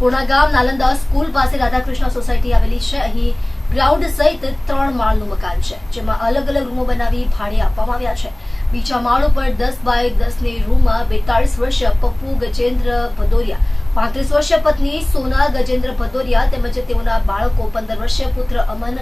પૂર્ણા ગામ નાલંદા સ્કૂલ પાસે રાધાકૃષ્ણ સોસાયટી આવેલી છે. અહીં ગ્રાઉન્ડ સહિત ત્રણ માળનું મકાન છે, જેમાં અલગ અલગ રૂમો બનાવી ભાડે આપવામાં આવ્યા છે. બીજા માળ ઉપર દસ બાય દસની રૂમમાં બેતાળીસ વર્ષીય પપ્પુ ગજેન્દ્ર ભદોરિયા, પાંત્રીસ વર્ષીય પત્ની સોના ગજેન્દ્ર ભદોરિયા તેમજ તેઓના બાળકો પંદર વર્ષીય પુત્ર અમન,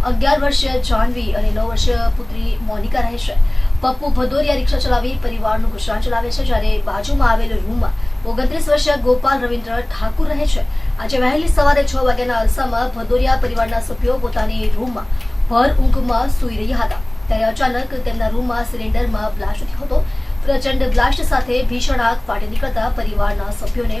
અગિયાર વર્ષીય જાહ્નવી અને નવ વર્ષીય પુત્રી મોનિકા રહે છે. પપ્પુ ભદોરિયા રિક્ષા ચલાવી પરિવારનું ગુજરાન ચલાવે છે, જ્યારે બાજુમાં આવેલ રૂમમાં ઓગણત્રીસ વર્ષીય ગોપાલ રવિન્દ્ર ઠાકુર રહે છે. આજે વહેલી સવારે છ વાગ્યાના અરસામાં ભદોરિયા પરિવારના સભ્યો પોતાની રૂમમાં ભર ઊંઘમાં સૂઈ રહ્યા હતા. ત્યારે અચાનક તેમના રૂમમાં સિલિન્ડરમાં બ્લાસ્ટ થયો હતો. પ્રચંડ બ્લાસ્ટ સાથે ભીષણ આગ ફાટી નીકળતા પરિવારના સભ્યોને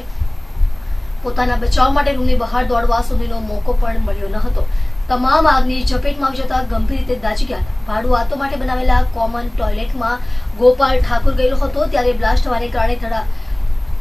પોતાના બચાવ માટે રૂમની બહાર દોડવા સુધીનો મોકો પણ મળ્યો ન હતો. તમામ આગની ઝપેટમાં જતા ગંભીર રીતે દાજી ગયા હતા. ભાડું આતો માટે બનાવેલા કોમન ટોયલેટમાં ગોપાલ ઠાકુર ગયેલો હતો. ત્યારે બ્લાસ્ટ હોવાને કારણે થડા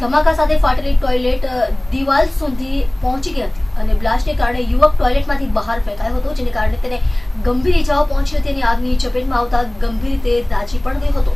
ધમાકા સાથે ફાટેલી ટોયલેટ દિવાલ સુધી પહોંચી ગઈ હતી અને બ્લાસ્ટને કારણે યુવક ટોયલેટમાંથી બહાર ફેંકાયો હતો, જેને કારણે તેને ગંભીર ઇજાઓ પહોંચી હતી અને આગની ચપેટમાં આવતા ગંભીર રીતે દાજી પણ ગયો હતો.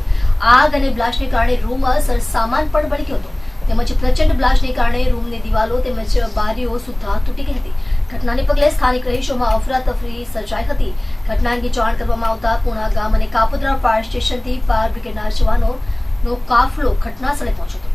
આગ અને બ્લાસ્ટને કારણે રૂમ સામાન પણ બળી ગયો હતો. તેમજ પ્રચંડ બ્લાસ્ટને કારણે રૂમની દિવાલો તેમજ બારીઓ સુદ્ધા તૂટી ગઈ હતી. ઘટનાને પગલે સ્થાનિક રહીશોમાં અફરાતફરી સર્જાઈ હતી. ઘટના અંગે જાણ કરવામાં આવતા પૂણા ગામ અને કાપોદ્રા ફાયર સ્ટેશનથી ફાયર બ્રિગેડના જવાનોનો કાફલો ઘટનાસ્થળે પહોંચ્યો હતો.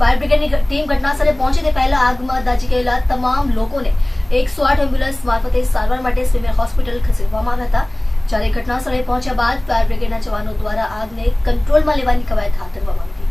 ફાયર બ્રિગેડની ટીમ ઘટનાસ્થળે પહોંચે તે પહેલા આગમાં દાજી ગયેલા તમામ લોકોને એકસો આઠ એમ્બ્યુલન્સ મારફતે સારવાર માટે સિવિલ હોસ્પિટલ ખસેડવામાં આવ્યા હતા. જ્યારે ઘટનાસ્થળે પહોંચ્યા બાદ ફાયર બ્રિગેડના જવાનો દ્વારા આગને કંટ્રોલમાં લેવાની કવાયત હાથ ધરવામાં આવી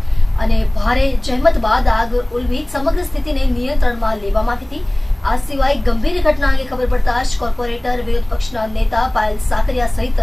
અને ભારે જહેમત બાદ આગ ઉલવી સમગ્ર સ્થિતિને નિયંત્રણમાં લેવામાં આવી હતી. આ સિવાય ગંભીર ઘટના અંગે ખબર પડતા જ કોર્પોરેટર વિરોધ પક્ષના નેતા પાયલ સાકરિયા સહિત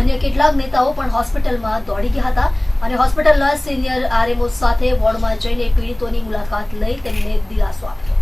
અન્ય કેટલાક નેતાઓ પણ હોસ્પિટલમાં દોડી ગયા હતા અને હોસ્પિટલના સિનિયર આરએમઓ સાથે વોર્ડમાં જઈને પીડિતોની મુલાકાત લઈ તેમને દિલાસો આપ્યો.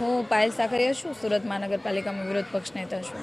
હું પાયલ સાકરિયા છું. સુરત મહાનગરપાલિકામાં વિરોધ પક્ષ નેતા છું.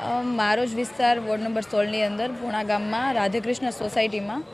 મારો જ વિસ્તાર વોર્ડ નંબર સોળની અંદર, પૂણા ગામમાં, રાધેકૃષ્ણ સોસાયટીમાં.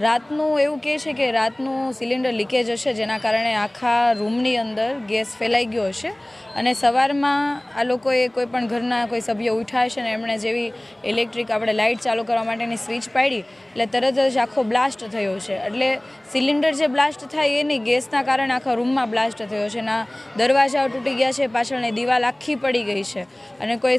રાતનું એવું કહે છે કે રાતનું સિલિન્ડર લીકેજ હશે, જેના કારણે આખા રૂમની અંદર ગેસ ફેલાઈ ગયો હશે. અને સવારમાં આ લોકોએ કોઈ પણ ઘરના કોઈ સભ્ય ઉઠ્યા હશે ને એમણે જેવી ઇલેક્ટ્રિક આપણે લાઇટ ચાલુ કરવા માટેની સ્વિચ પાડી, એટલે તરત જ આખો બ્લાસ્ટ થયો છે. એટલે સિલિન્ડર જે બ્લાસ્ટ થાય એ નહીં ગેસના કારણે આખા રૂમમાં બ્લાસ્ટ થયો છે. ના દરવાજાઓ તૂટી ગયા છે, પાછળની દિવાલ આખી પડી ગઈ છે. અને કોઈ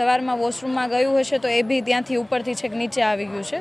સવારમાં વોશરૂમમાં ગયું હશે તો એ બી ત્યાંથી ઉપરથી છેક નીચે આવી ગયું છે.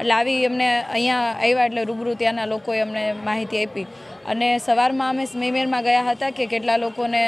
એટલે આવી એમને અહીંયા આવ્યા એટલે રૂબરૂ ત્યાંના લોકોએ અમને માહિતી આપી. અને સવારમાં અમે સ્મીમેરમાં ગયા હતા કે કેટલા લોકોને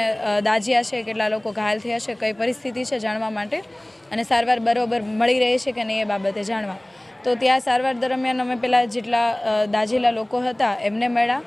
દાજ્યા છે, કેટલા લોકો ઘાયલ થયા છે, કઈ પરિસ્થિતિ છે જાણવા માટે. અને સારવાર બરોબર મળી રહી છે કે નહીં એ બાબતે જાણવા. તો ત્યાં સારવાર દરમિયાન અમે પેલા જેટલા દાઝેલા લોકો હતા, એમને મળ્યા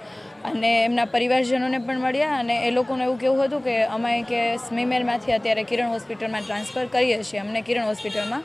અને એમના પરિવારજનોને પણ મળ્યા અને એ લોકોનું એવું કેવું હતું કે અમે કે સ્મીમેરમાંથી અત્યારે કિરણ હોસ્પિટલમાં ટ્રાન્સફર કરીએ છીએ, અમને કિરણ હોસ્પિટલમાં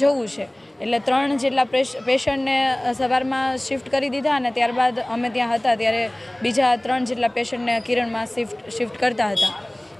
જવું છે. એટલે ત્રણ જેટલા પેશન્ટને સવારમાં શિફ્ટ કરી દીધા અને ત્યારબાદ અમે ત્યાં હતા, ત્યારે બીજા ત્રણ જેટલા પેશન્ટને કિરણમાં શિફ્ટ શિફ્ટ કરતા હતા.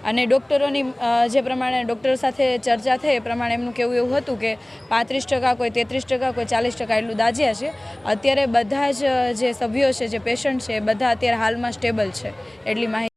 અને ડૉક્ટરોની અ, જે પ્રમાણે ડૉક્ટર સાથે ચર્ચા થઈ એ પ્રમાણે એમનું કેવું એવું હતું કે પાંત્રીસ ટકા કોઈ તેત્રીસ ટકા કોઈ ચાલીસ ટકા એટલું દાઝ્યા છે અત્યારે બધા જ જે સભ્યો છે જે પેશન્ટ છે એ બધા અત્યારે હાલમાં સ્ટેબલ છે એટલી માહિતી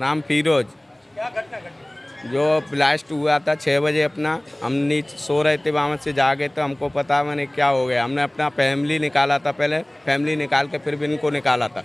नाम फिरोज जो ब्लास्ट हुआ था छः बजे अपना हम नीचे सो रहे थे वहाँ से जागे तो हमको पता मैंने क्या हो गया हमने अपना फैमिली निकाला था पहले फैमिली निकाल के फिर भी इनको निकाला था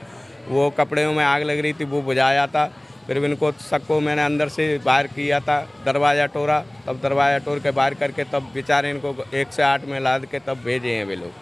वो कपड़े में आग लग रही थी वो बुझाया था फिर इनको सबको मैंने अंदर से बाहर किया था दरवाज़ा टोरा तब दरवाज़ा टोर के बाहर करके तब बेचारे इनको एक से आठ में लाद के तब भेजे हैं वे लोग।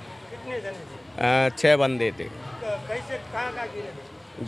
छः बंदे थे।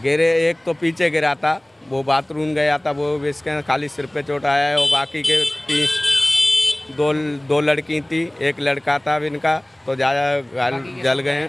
गिरे एक तो पीछे गिरा था वो बाथरूम गया था वो इसके खाली सिर पे चोट आया है और बाकी के तीन दो दो लड़की थी एक लड़का था इनका तो ज़्यादा जल गए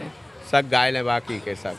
सब घायल हैं बाकी के सब।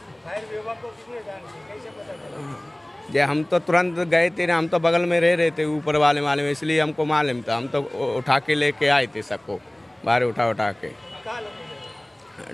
जे हम तो तुरंत गए थे ना हम तो बगल में रह रहे थे ऊपर वाले माले में इसलिए हमको मालूम था हम तो उठा के लेके आए थे सबको बाहर उठा उठा के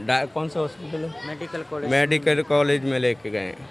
डा- कौन सा हॉस्पिटल है मेडिकल कॉलेज मेडिकल कॉलेज में लेके गए हैं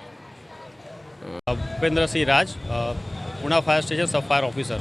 ભૂપેન્દ્રસિંહ રાજ અ, Puna fire station sub fire officer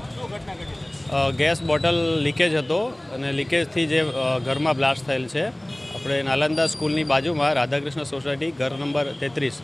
અ, ગેસ બોટલ લીકેજ હતો અને લીકેજથી જે અ, ઘરમાં બ્લાસ્ટ થયેલ છે આપણે નાલંદા સ્કૂલની બાજુમાં રાધાકૃષ્ણ સોસાયટી ઘર નંબર તેત્રીસ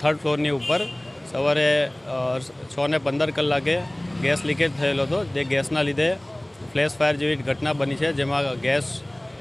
થર્ડ ફ્લોરની ઉપર સવારે છ ને પંદર કલાકે ગેસ લીકેજ થયેલો હતો, જે ગેસના લીધે ફ્લેશ ફાયર જેવી ઘટના બની છે, જેમાં ગેસ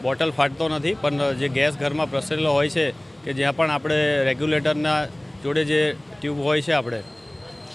બોટલ ફાટતો નથી, પણ જે ગેસ ઘરમાં પ્રસરેલો હોય છે, કે જ્યાં પણ આપણે રેગ્યુલેટરના જોડે જે ટ્યુબ હોય છે આપણે,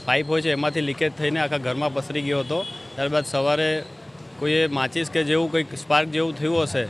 પાઇપ હોય છે, એમાંથી લીકેજ થઈને આખા ઘરમાં પસરી ગયો હતો. ત્યારબાદ સવારે કોઈએ માચીસ કે જેવું કંઈક સ્પાર્ક જેવું થયું હશે,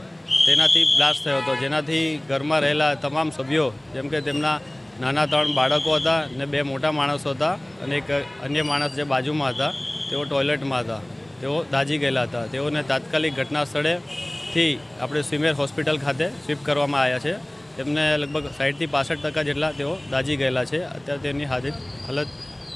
તેનાથી બ્લાસ્ટ થયો હતો. જેનાથી ઘરમાં રહેલા તમામ સભ્યો, જેમ કે તેમના નાના ત્રણ બાળકો હતા ને બે મોટા માણસો હતા અને એક અન્ય માણસ જે બાજુમાં હતા, તેઓ ટોયલેટમાં હતા. તેઓ દાઝી ગયેલા હતા. તેઓને તાત્કાલિક ઘટના સ્થળેથી આપણે સ્વિમેર હોસ્પિટલ ખાતે શિફ્ટ કરવામાં આવ્યા છે. તેમને લગભગ સાઠથી પાસઠ ટકા જેટલા તેઓ દાઝી ગયેલા છે. અત્યારે તેમની હાજર હાલત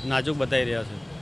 નાજુક બતાવી રહ્યા છે.